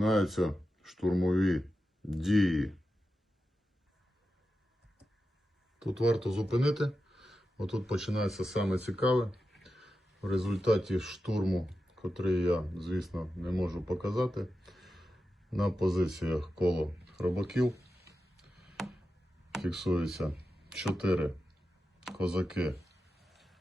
починаються штурмові дії. Тут варто зупинити. Отут починається саме цікаве. В результаті штурму, котрий я, звісно, не можу показати, на позиціях коло хробаків фіксується 4 козаки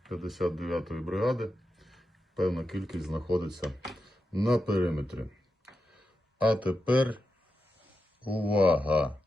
59-ї бригади. Певна кількість знаходиться на периметрі. А тепер увага!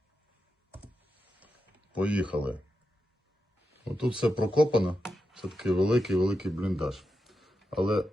Поїхали. Отут все прокопано. Це такий великий-великий бліндаж. Але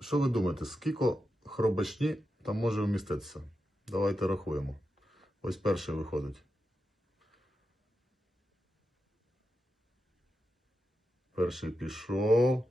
що ви думаєте, скільки хробачні там може вміститися? Давайте рахуємо. Ось перший виходить. Перший пішов.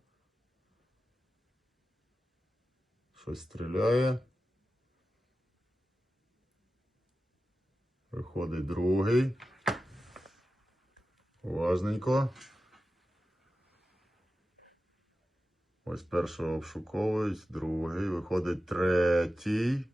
Щось стріляє. Виходить другий. Уважненько. Ось першого обшуковують, другий, виходить третій.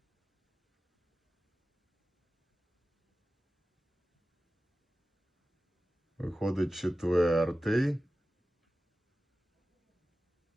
Виходить четвертий.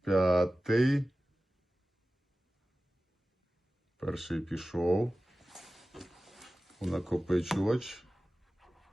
П'ятий. Перший пішов. У накопичувач.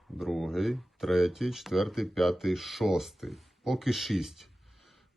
Другий, третій, четвертий, п'ятий, шостий. Поки шість.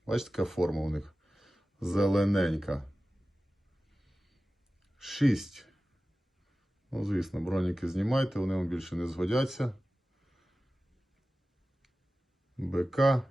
Бачите, яка форма у них зелененька. Шість. Ну, звісно, броніки знімайте, вони вам більше не згодяться. БК.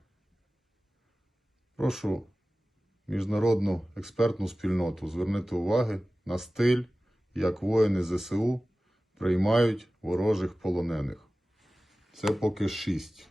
Прошу міжнародну експертну спільноту звернути уваги на стиль, як воїни ЗСУ приймають ворожих полонених. Це поки шість.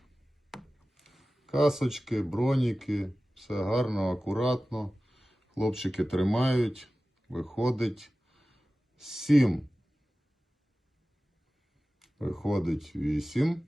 Касочки, броніки, все гарно, акуратно. Хлопчики тримають. Виходить сім. Виходить вісім.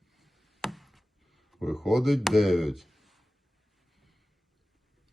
Виходить дев'ять.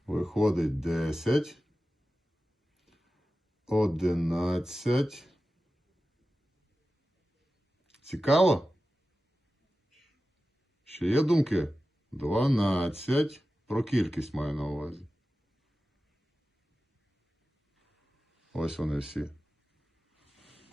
Виходить десять. Одинадцять. Цікаво? Ще є думки? 12. Про кількість маю на увазі. Ось вони всі.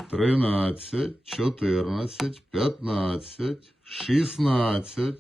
13, 14, 15, 16,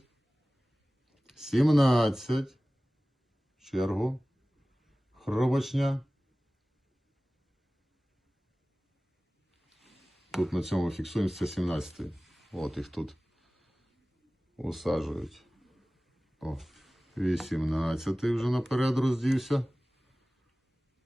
17. Чергу. Хробочня. Тут на цьому фіксуємося це 17. От їх тут усаджують. О, 18 вже наперед роздівся.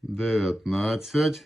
19.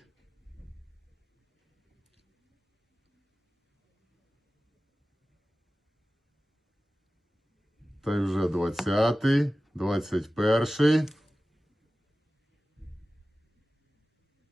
Та й вже 20, 21.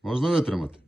Можна витримати?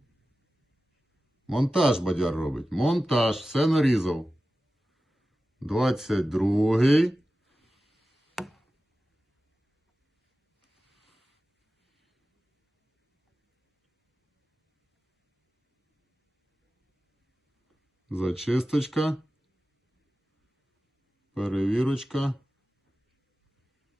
Монтаж бадяр робить. Монтаж. Все нарізав. 22. Зачисточка. Перевірочка.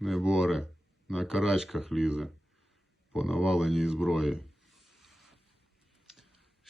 Не боре. На карачках лізе. По наваленій зброї.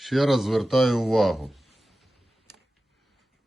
Ще раз звертаю увагу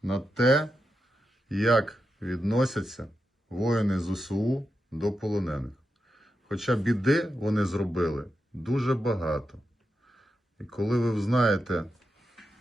на те, як відносяться воїни ЗСУ до полонених. Хоча біди вони зробили дуже багато. І коли ви знаєте,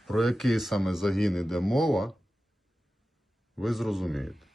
про який саме загін іде мова, ви зрозумієте.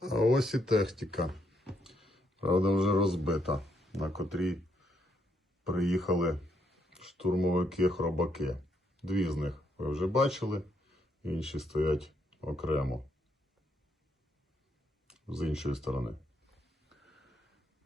А ось і техніка. Правда, вже розбита, на котрій приїхали штурмовики-хробаки. Дві з них ви вже бачили, інші стоять окремо з іншої сторони.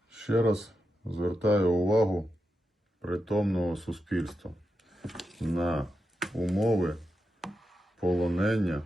Ще раз звертаю увагу притомного суспільства на умови полонення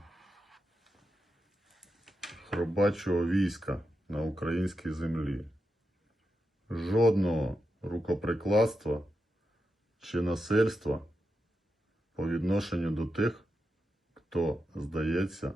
хробачого війська на українській землі. Жодного рукоприкладства чи насильства по відношенню до тих, хто здається.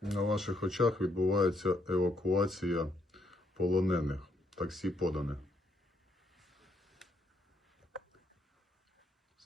На ваших очах відбувається евакуація полонених. Таксі подане.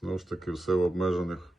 Знову ж таки, все в обмежених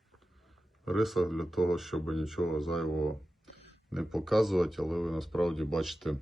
рисах для того, щоб нічого зайвого не показувати, але ви насправді бачите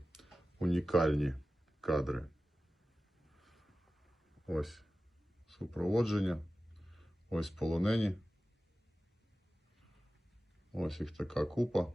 унікальні кадри. Ось супроводження, ось полонені. Ось їх така купа.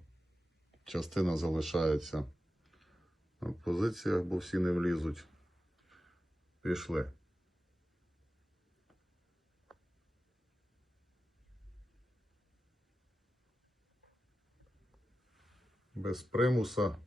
Частина залишається на позиціях, бо всі не влізуть. Пішли. Без примуса,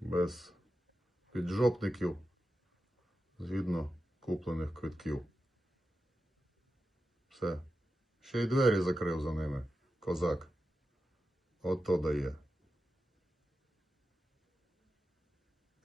без піджопників, згідно куплених квитків. Все. Ще й двері закрив за ними. Козак. Ото дає.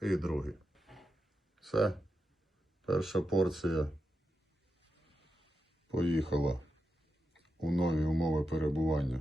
І другий. Все. Перша порція поїхала у нові умови перебування.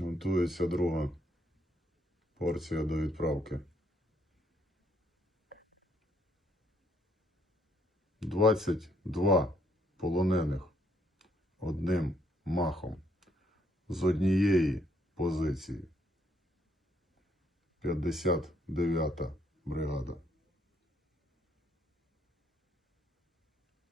Готується друга порція до відправки. 22 полонених одним махом з однієї позиції. 59-та бригада.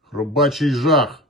Хробачий жах.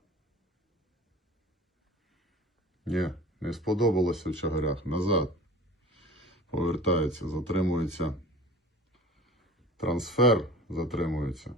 Ні, не сподобалося в чагарях. Назад. Повертається, затримується. Трансфер затримується.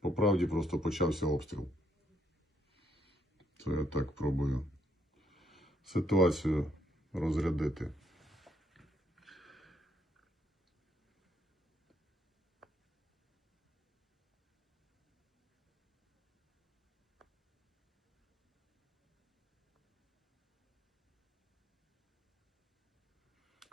По правді просто почався обстріл. Це я так пробую ситуацію розрядити.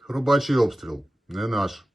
Хробачий обстріл, не наш.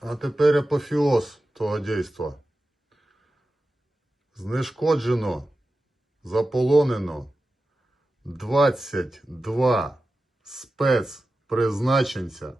А тепер апофіоз того дійства. Знешкоджено, заполонено 22 спецпризначенця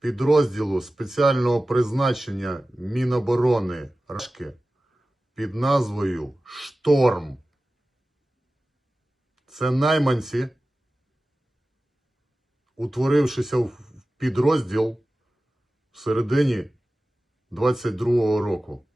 підрозділу спеціального призначення Міноборони Рашки під назвою Шторм. Це найманці, утворившися в підрозділ в середині 22-го року.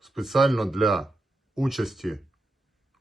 Спеціально для участі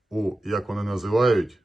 у, як вони називають,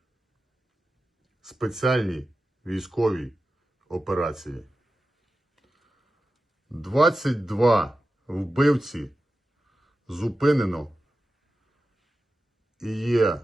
спеціальній військовій операції. 22 вбивці зупинено і є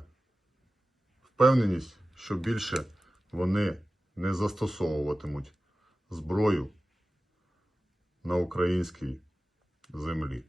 впевненість, що більше вони не застосовуватимуть зброю на українській землі.